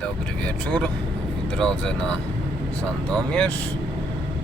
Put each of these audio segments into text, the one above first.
Dobry wieczór. W drodze na Sandomierz.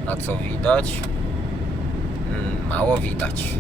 A co widać? Mm, Mało widać.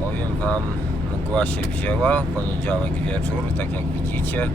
Powiem Wam, mgła się wzięła. Poniedziałek wieczór, tak jak widzicie. E,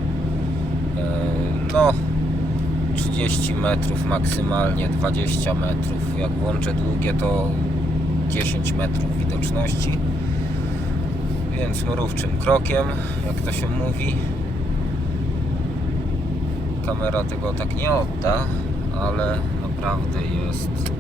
No, 30 metrów, maksymalnie 20 metrów. Jak włączę długie, to 10 metrów widoczności. Więc mrówczym krokiem, jak to się mówi. Kamera tego tak nie odda, ale naprawdę jest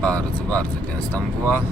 bardzo, bardzo gęsta mgła.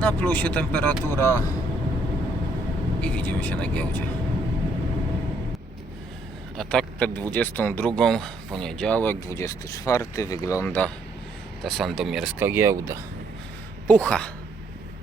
Na plusie temperatura i widzimy się na giełdzie. A tak przed 22, poniedziałek, 24 wygląda ta sandomierska giełda. Pucha,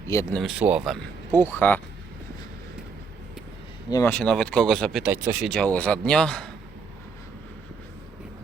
jednym słowem. Pucha. Nie ma się nawet kogo zapytać, co się działo za dnia.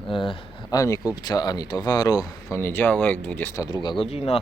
E, Ani kupca, ani towaru. Poniedziałek, 22 godzina.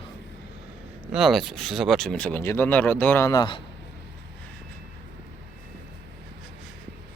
No ale cóż, zobaczymy, co będzie do, do rana.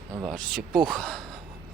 Zobaczcie, pucha.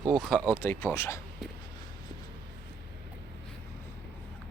Pucha o tej porze.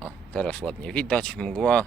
O, teraz ładnie widać, mgła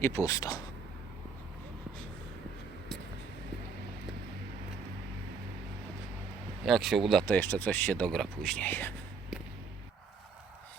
i pusto. Jak się uda, to jeszcze coś się dogra później.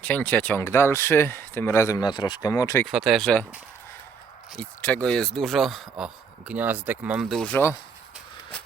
Cięcia ciąg dalszy, tym razem na troszkę młodszej kwaterze. I czego jest dużo? O, gniazdek mam dużo,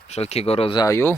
wszelkiego rodzaju.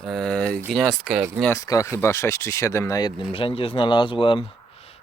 E, Gniazdka jak gniazdka, chyba 6 czy 7 na jednym rzędzie znalazłem.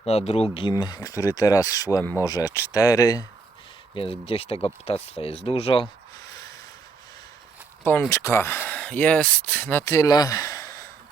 Na drugim, który teraz szłem, może 4. Więc gdzieś tego ptactwa jest dużo. Pączka jest na tyle,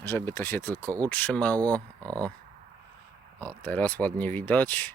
żeby to się tylko utrzymało. O, o teraz ładnie widać.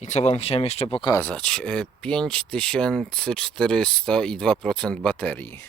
I co Wam chciałem jeszcze pokazać? Y, 5400 i 2% baterii.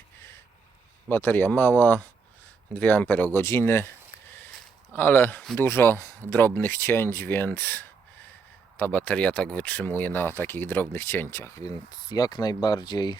Bateria mała, 2 Ah, ale dużo drobnych cięć, więc ta bateria tak wytrzymuje na takich drobnych cięciach. Więc jak najbardziej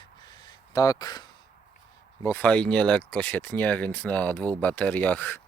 tak, bo fajnie, lekko się tnie, więc na dwóch bateriach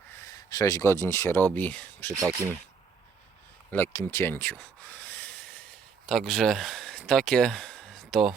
6 godzin się robi przy takim lekkim cięciu. Także takie to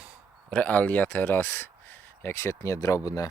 realia teraz, jak się tnie drobne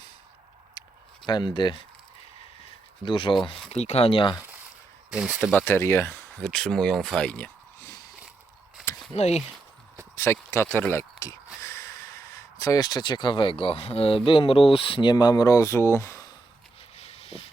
pędy, dużo klikania, więc te baterie wytrzymują fajnie. No i sekator lekki. Co jeszcze ciekawego? E, Był mróz, nie ma mrozu.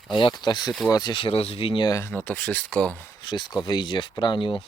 A jak ta sytuacja się rozwinie, no to wszystko, wszystko wyjdzie w praniu.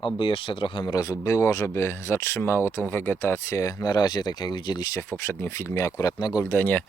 Oby jeszcze trochę mrozu było, żeby zatrzymało tą wegetację. Na razie, tak jak widzieliście w poprzednim filmie, akurat na Goldenie,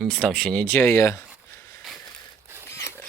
nic tam się nie dzieje.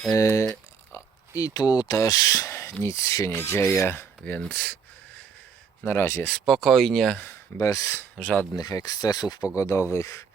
Yy, I tu też nic się nie dzieje, więc na razie spokojnie, bez żadnych ekscesów pogodowych.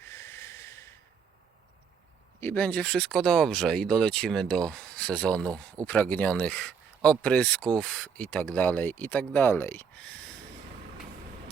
I będzie wszystko dobrze i dolecimy do sezonu upragnionych oprysków i tak dalej, i tak dalej.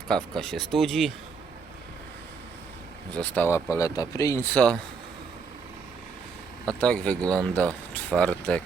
Kawka się studzi. Została paleta Prince'a. A tak wygląda czwartek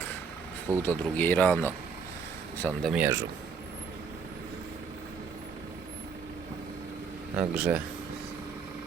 w pół do drugiej rano w Sandomierzu. Także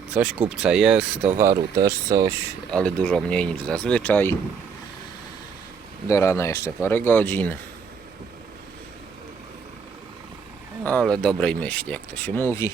coś kupca jest, towaru też coś, ale dużo mniej niż zazwyczaj. Do rana jeszcze parę godzin. Ale dobrej myśli, jak to się mówi.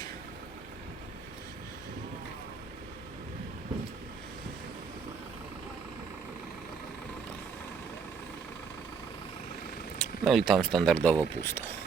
No i tam standardowo pusto.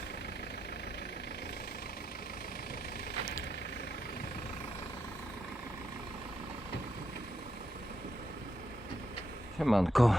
Siemanko.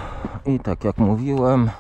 I tak jak mówiłem,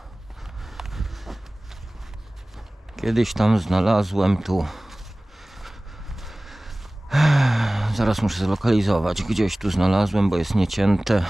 kiedyś tam znalazłem tu. Zaraz muszę zlokalizować. Gdzieś tu znalazłem, bo jest niecięte.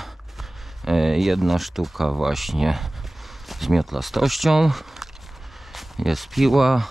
E, Jedna sztuka właśnie z miotlastością. Jest piła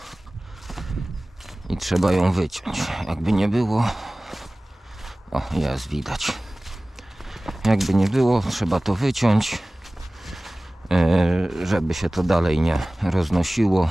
i trzeba ją wyciąć. Jakby nie było. O, jest widać. Jakby nie było, trzeba to wyciąć, e, żeby się to dalej nie roznosiło.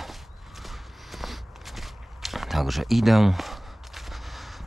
Także idę,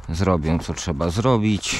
zrobię co trzeba zrobić.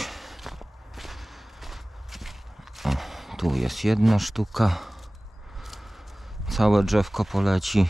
O, tu jest jedna sztuka, całe drzewko poleci.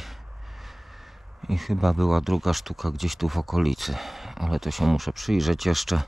I chyba była druga sztuka gdzieś tu w okolicy, ale to się muszę przyjrzeć jeszcze.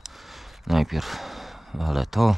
Najpierw ale to.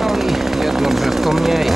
No i jedno drzewko mniej.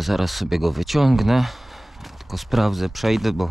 Jeszcze zaraz sobie go wyciągnę. Tylko sprawdzę, przejdę, bo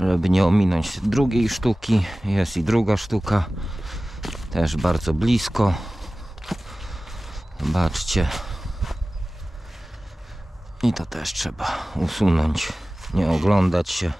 żeby nie ominąć drugiej sztuki. Jest i druga sztuka. Też bardzo blisko. Zobaczcie. I to też trzeba usunąć. Nie oglądać się.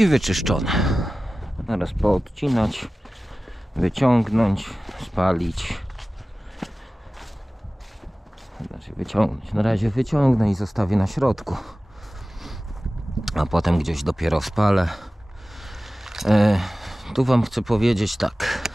I wyczyszczone. Teraz poodcinać, wyciągnąć, spalić. Znaczy wyciągnąć. Na razie wyciągnę i zostawię na środku. A potem gdzieś dopiero spalę. E, tu Wam chcę powiedzieć tak.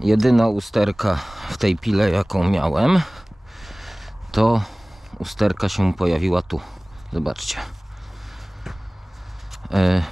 Jedyna usterka w tej pile, jaką miałem, to usterka się pojawiła tu. Zobaczcie. E,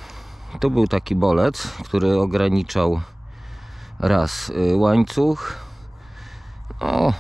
Tu był taki bolec, który ograniczał raz y, łańcuch. O,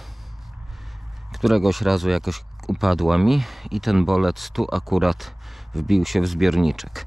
któregoś razu jakoś upadła mi i ten bolec tu akurat wbił się w zbiorniczek.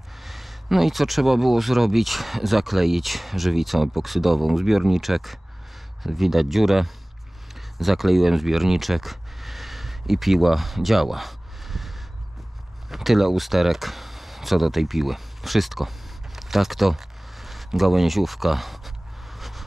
No i co trzeba było zrobić? Zakleić żywicą epoksydową zbiorniczek. Widać dziurę. Zakleiłem zbiorniczek i piła działa. Tyle usterek co do tej piły. Wszystko. Tak to gałęziówka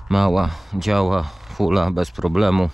mała działa, fula bez problemu,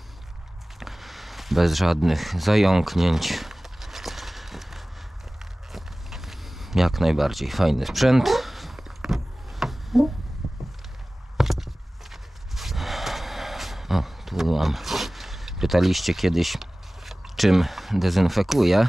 bez żadnych zająknięć. Jak najbardziej fajny sprzęt. O, tu mam. Pytaliście kiedyś, czym dezynfekuję.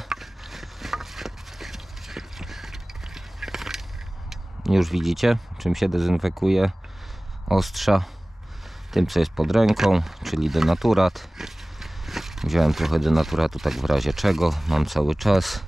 Już widzicie, czym się dezynfekuje ostrza. Tym, co jest pod ręką, czyli denaturat. Wziąłem trochę denaturatu, tak w razie czego. Mam cały czas.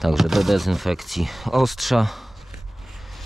Także do dezynfekcji ostrza.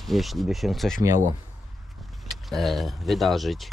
Jeśli by się coś miało e, wydarzyć.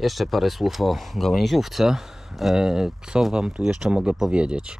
Jeszcze parę słów o gałęziówce. E, co Wam tu jeszcze mogę powiedzieć?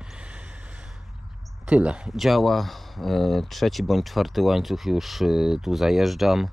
Tyle. Działa. E, Trzeci bądź czwarty łańcuch już e, tu zajeżdżam.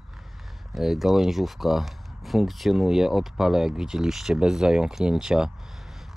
E, Gałęziówka funkcjonuje, odpala jak widzieliście bez zająknięcia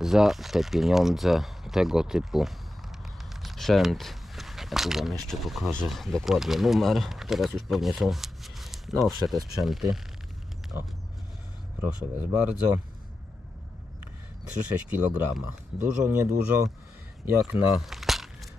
za te pieniądze tego typu sprzęt. Ja tu Wam jeszcze pokażę dokładnie numer. Teraz już pewnie są nowsze te sprzęty. O, proszę Was bardzo. 3,6 kg. Dużo, niedużo, jak na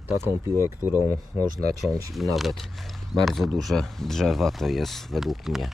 taką piłę, którą można ciąć i nawet bardzo duże drzewa, to jest według mnie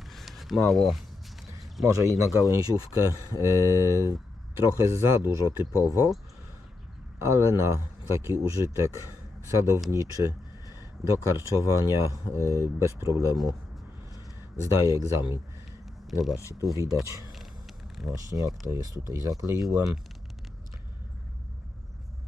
mało. Może i na gałęziówkę yy, trochę za dużo typowo, ale na taki użytek sadowniczy do karczowania yy, bez problemu zdaje egzamin. Zobaczcie, tu widać właśnie jak to jest tutaj zakleiłem.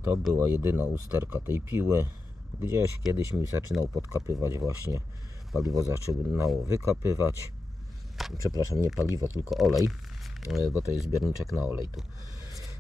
To była jedyna usterka tej piły. Gdzieś kiedyś mi zaczynał podkapywać właśnie paliwo zaczynało wykapywać. Przepraszam, nie paliwo, tylko olej. e, bo to jest zbiorniczek na olej tu.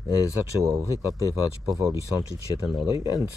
E, Zaczęło wykapywać, powoli sączyć się ten olej, więc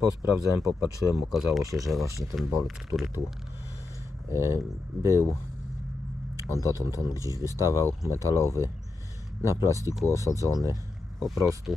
posprawdzałem, popatrzyłem, okazało się, że właśnie ten bolec, który tu e, był, on dotąd on gdzieś wystawał, metalowy, na plastiku osadzony, po prostu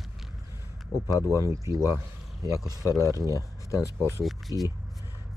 upadła mi piła jakoś felernie w ten sposób i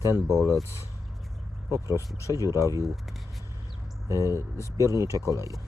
ten bolec po prostu przedziurawił y, zbiorniczek oleju.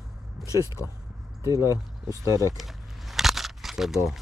Wszystko. Tyle usterek co do,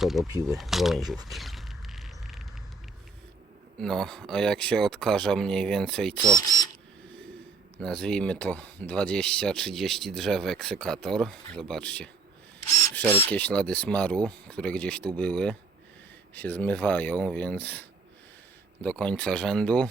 co do piły gałęziówki. No, a jak się odkaża mniej więcej co nazwijmy to 20-30 drzewek sekator. Zobaczcie. Wszelkie ślady smaru, które gdzieś tu były, się zmywają, więc do końca rzędu,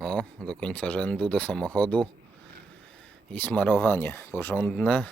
o, do końca rzędu, do samochodu i smarowanie porządne,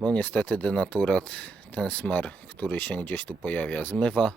bo niestety denaturat ten smar, który się gdzieś tu pojawia, zmywa,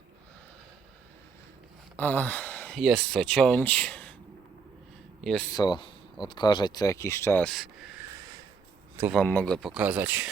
a jest co ciąć, jest co odkażać co jakiś czas. Tu Wam mogę pokazać,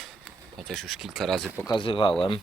chociaż już kilka razy pokazywałem,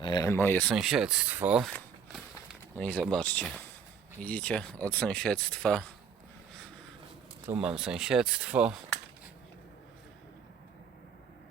e, moje sąsiedztwo. No i zobaczcie, widzicie, od sąsiedztwa, tu mam sąsiedztwo,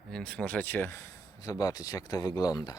więc możecie zobaczyć jak to wygląda.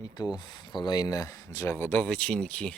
I tu kolejne drzewo do wycinki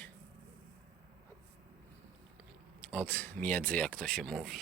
od miedzy, jak to się mówi.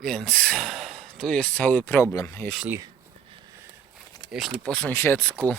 Więc tu jest cały problem. Jeśli, jeśli po sąsiedzku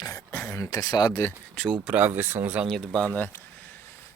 te sady czy uprawy są zaniedbane,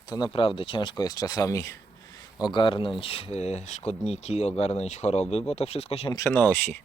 to naprawdę ciężko jest czasami ogarnąć y, szkodniki, ogarnąć choroby, bo to wszystko się przenosi.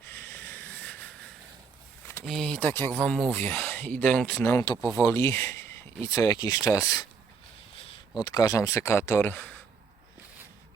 I tak jak Wam mówię, idę, tnę to powoli i co jakiś czas odkażam sekator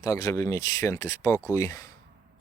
tak żeby mieć święty spokój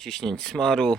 ciśnięć smaru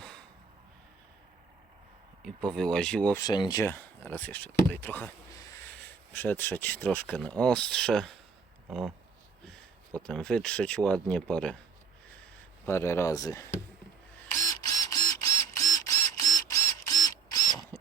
i powyłaziło wszędzie teraz jeszcze tutaj trochę przetrzeć troszkę na ostrze o. potem wytrzeć ładnie parę parę razy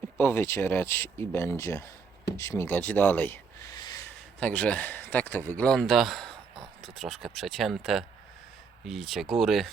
i powycierać i będzie śmigać dalej Także tak to wygląda. O, tu troszkę przecięte. Widzicie góry.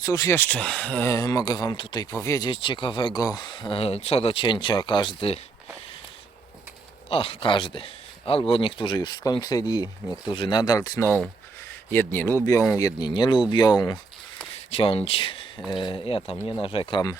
Cóż jeszcze e, mogę Wam tutaj powiedzieć ciekawego? E, co do cięcia każdy, ach każdy, albo niektórzy już skończyli, niektórzy nadal tną. Jedni lubią, jedni nie lubią ciąć. E, ja tam nie narzekam.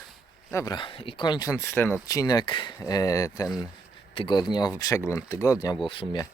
Dobra, i kończąc ten odcinek, e, ten tygodniowy przegląd tygodnia, bo w sumie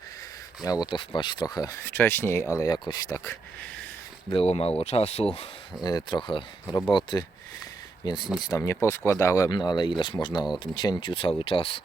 miało to wpaść trochę wcześniej, ale jakoś tak było mało czasu, y, trochę roboty, więc nic tam nie poskładałem, no ale ileż można o tym cięciu cały czas,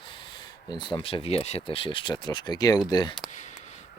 więc tam przewija się też jeszcze troszkę giełdy.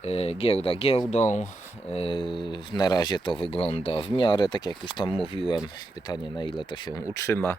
Y, Giełda giełdą. y, Na razie to wygląda w miarę, tak jak już tam mówiłem. Pytanie na ile to się utrzyma.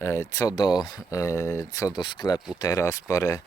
E, Co do, e, co do sklepu teraz parę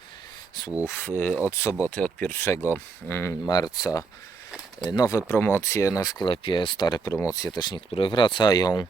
słów e, od soboty, od 1 mm, marca. E, Nowe promocje na sklepie, stare promocje też niektóre wracają.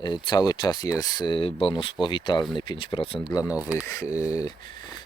E, Cały czas jest e, bonus powitalny 5% dla nowych,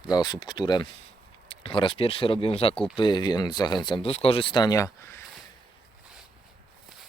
dla osób, które po raz pierwszy robią zakupy, więc zachęcam do skorzystania.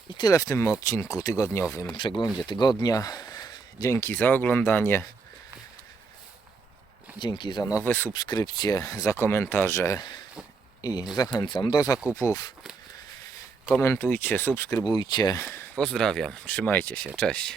I tyle w tym odcinku tygodniowym, przeglądzie tygodnia. Dzięki za oglądanie. Dzięki za nowe subskrypcje, za komentarze i zachęcam do zakupów. Komentujcie, subskrybujcie. Pozdrawiam, trzymajcie się, cześć.